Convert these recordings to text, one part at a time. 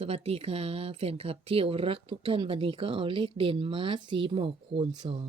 สวัสดีค่ะ แฟนคลับที่รักทุกท่านวันนี้ก็เอาเลขเด่นม้าสีหมอกคูณสอง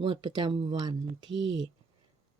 งวดประจำวันที่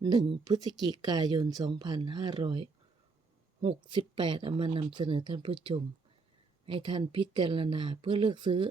หนึ่งพฤศจิกายนสองพันห้าร้อยหกสิบแปดเอามานำเสนอท่านผู้ชม ให้ท่านพิจารณาเพื่อเลือกซื้อ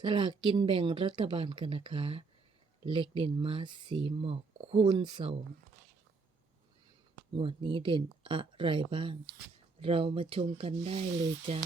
สลากกินแบ่งรัฐบาลกันนะคะ เลขเด่นม้าสีหมอกคูณสองงวดนี้เด่นอะไรบ้าง เรามาชมกันได้เลยจ้า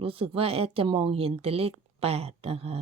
รู้สึกว่าแอดจะมองเห็นแต่เลขแปดนะคะ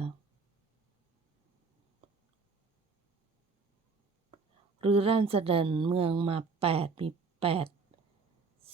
หรือร่านสะดันเมืองมาแปดมีแปด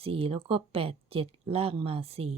สี่แล้วก็แปดเจ็ดล่างมาสี่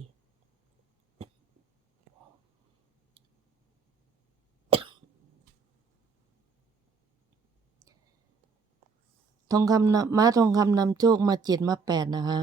ทองคำนำม้าทองคำนำโชคมาเจ็ดมาแปดนะคะ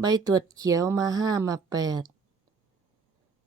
ใบตรวจเขียวมาห้ามาแปด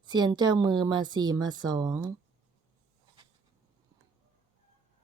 เซียนเจ้ามือมาสี่มาสอง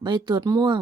ใบตรวจม่วง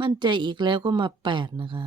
มั่นใจอีกแล้วก็มาแปดนะคะ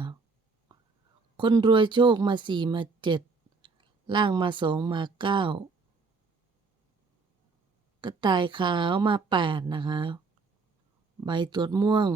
คนรวยโชคมาสี่มาเจ็ด ล่างมาสองมาเก้ากระต่ายขาวมาแปดนะคะ ใบตรวจม่วง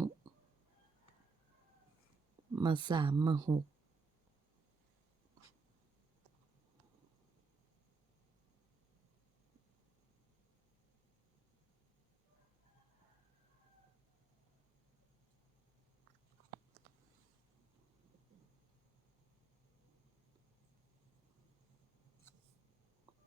มาสามมาหก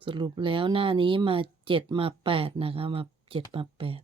สรุปแล้วหน้านี้มาเจ็ดมาแปดนะคะ มาเจ็ดมาแปด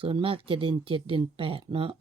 ส่วนมากจะเด่นเจ็ดเด่นแปดเนาะ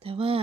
แต่ว่า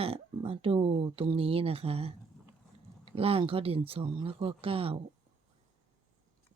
มาดูตรงนี้นะคะ ล่างเขาเด่นสองแล้วก็เก้า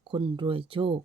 คนรวยโชค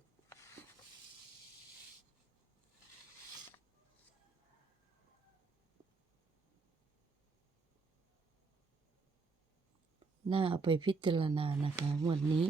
น่าเอาไปพิจารณานะคะวดนี้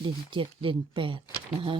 เด่นเจ็ดเด่นแปดนะคะ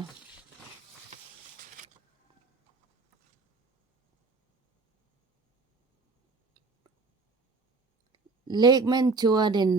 เลขแม่นชัวเด่น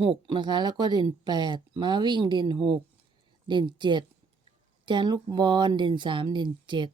หกนะคะ แล้วก็เด่นแปดมาวิ่งเด่นหกเด่นเจ็ดจานลูกบอลเด่นสามเด่นเจ็ด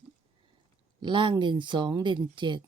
ล่างเด่นสองเด่นเจ็ด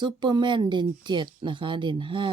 ซูเปอร์แมนเด่นเจ็ดนะคะ เด่นห้า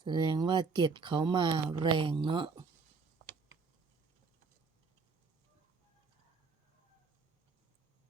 แสดงว่าเจ็ดเขามาแรงเนาะ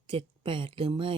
เจ็ดแปดหรือไม่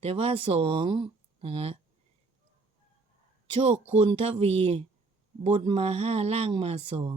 แต่ว่าสองนะคะ โชคคุณทวี บนมาห้าล่างมาสอง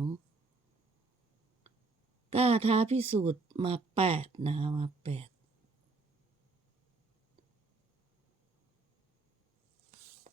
กล้าท้าพิสูจน์มาแปดนะคะมาแปด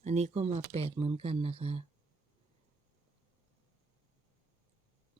อันนี้ก็มาแปดเหมือนกันนะคะ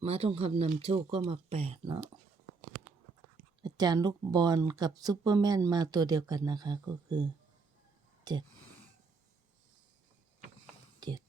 มาทองคำนำโชคก็มาแปดเนาะอาจารย์ลูกบอลกับซูเปอร์แมนมาตัวเดียวกันนะคะก็คือเจ็ดเจ็ด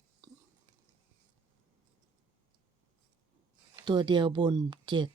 ตัวเดียวบนเจ็ด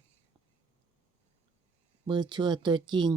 เบอชัวตัวจริง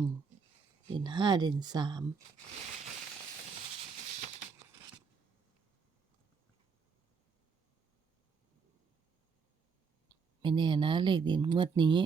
เด่นห้าเด่นสามไม่แน่นะ เลขเด่นงวดนี้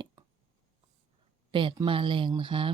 แปดมาแรงนะคะ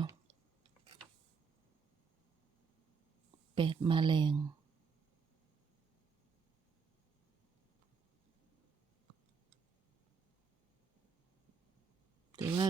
แปดมาแรง แต่ว่า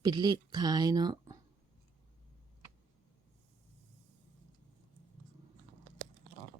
เป็นเลขท้ายเนาะ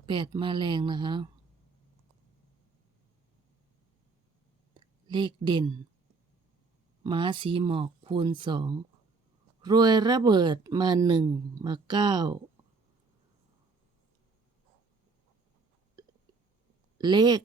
แปดมาแรงนะคะ เลขเด่น ม้าสีหมอกคูณสองรวยระเบิดมาหนึ่งมาเก้าเลข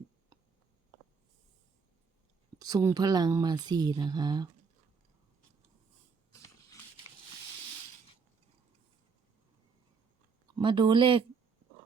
ทรงพลังมาสี่นะคะ มาดูเลข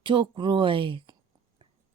โชครวย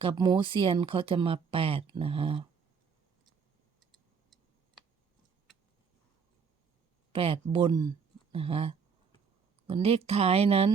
กับหมูเซียนเขาจะมาแปดนะคะแปดบนนะคะส่วนเลขท้ายนั้น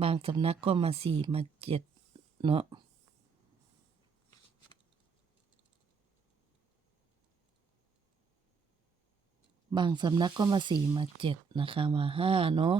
บางสำนักก็มาสี่มาเจ็ดเนาะ บางสำนักก็มาสี่มาเจ็ดนะคะมาห้าเนาะ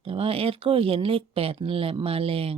แต่ว่าเอสก็เห็นเลขแปดนั่นแหละมาแรง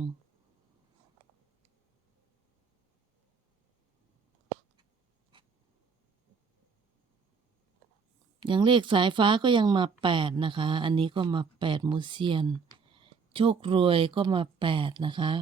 อย่างเลขสายฟ้าก็ยังมาแปดนะคะ อันนี้ก็มาแปดมูเซียน โชครวยก็มาแปดนะคะ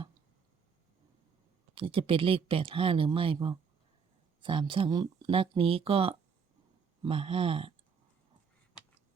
จะเป็นเลขแปดห้าหรือไม่พอ สามสำนักนี้ก็มาห้า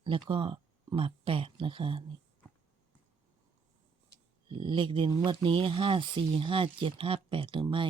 แล้วก็มาแปดนะคะนี่เลขเด่นงวดนี้ห้าสี่ห้าเจ็ดห้าแปดหรือไม่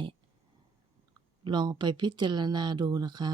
ลองไปพิจารณาดูนะคะ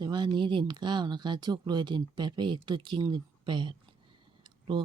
แต่ว่านี้เด่นเก้านะคะโชครวยเด่นแปดพระเอกตัวจริงเด่นแปดรว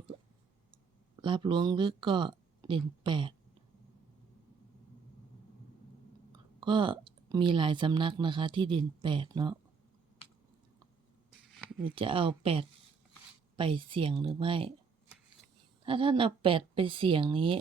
รับหลวงลึกก็เด่นแปดก็มีหลายสำนักนะคะที่เด่นแปดเนาะหรือจะเอาแปดไปเสี่ยงหรือไม่ ถ้าท่านเอาแปดไปเสี่ยงนี้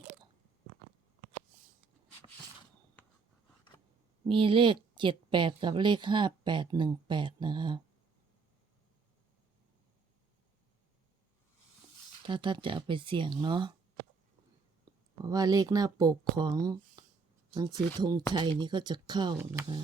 มีเลข เจ็ดแปดกับเลขห้าแปดหนึ่งแปดนะคะถ้าท่านจะเอาไปเสี่ยงเนาะเพราะว่าเลขหน้าปกของหนังสือธงชัยนี่ก็จะเข้านะคะ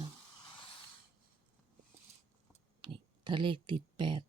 นี่ถ้าเลขติดแปด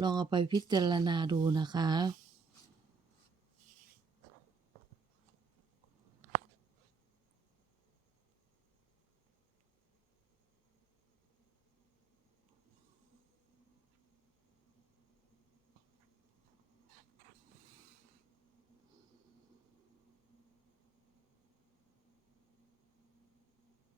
ลองเอาไปพิจารณาดูนะคะ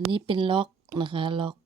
อันนี้เป็นล็อกนะคะล็อก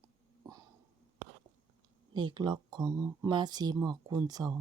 เลขล็อกของมาสีหมอกคูณสอง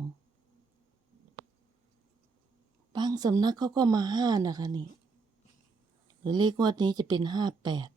บางสำนักเขาก็มาห้านะคะนี่หรือเลขงวดนี้จะเป็นห้าแปด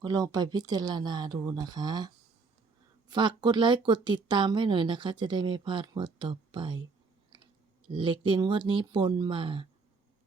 ก็ลองไปพิจารณาดูนะคะ ฝากกดไลค์กดติดตามให้หน่อยนะคะ จะได้ไม่พลาดงวดต่อไป เหล็กเด่นงวดนี้บนมา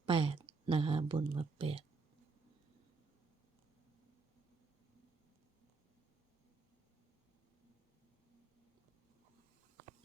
แปดนะคะ บนมาแปด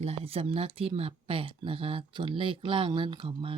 หลายสำนักที่มาแปดนะคะ ส่วนเลขล่างนั้นเขามา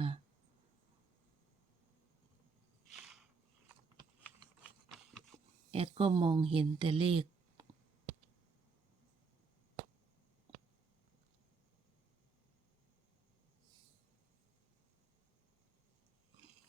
แอดก็มองเห็นแต่เลข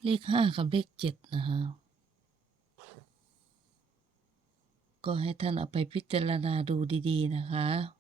เลขห้ากับเลขเจ็ดนะคะ ก็ให้ท่านเอาไปพิจารณาดูดี ๆ นะคะ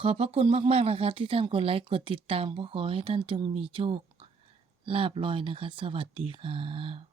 ขอพระคุณมาก ๆ นะคะ ที่ท่านกดไลค์กดติดตามก็ขอให้ท่านจงมีโชคลาบลอยนะคะ สวัสดีค่ะ